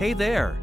Hey there!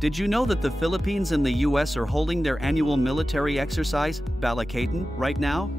Did you know that the Philippines and the US are holding their annual military exercise, Balikatan, right now?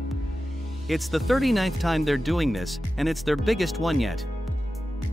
It's the 39th time they're doing this, and it's their biggest one yet.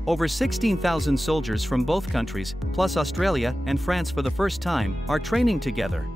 Over 16,000 soldiers from both countries, plus Australia and France for the first time, are training together.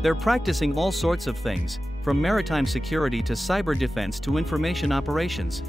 They're practicing all sorts of things, from maritime security to cyber defense to information operations.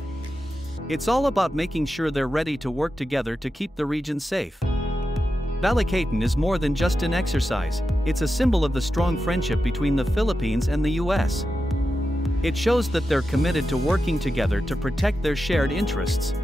It's all about making sure they're ready to work together to keep the region safe. Balikatan is more than just an exercise, it's a symbol of the strong friendship between the Philippines and the US. It shows that they're committed to working together to protect their shared interests.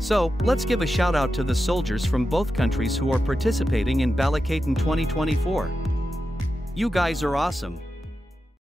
So, let's give a shout out to the soldiers from both countries who are participating in Balikatan 2024. You guys are awesome.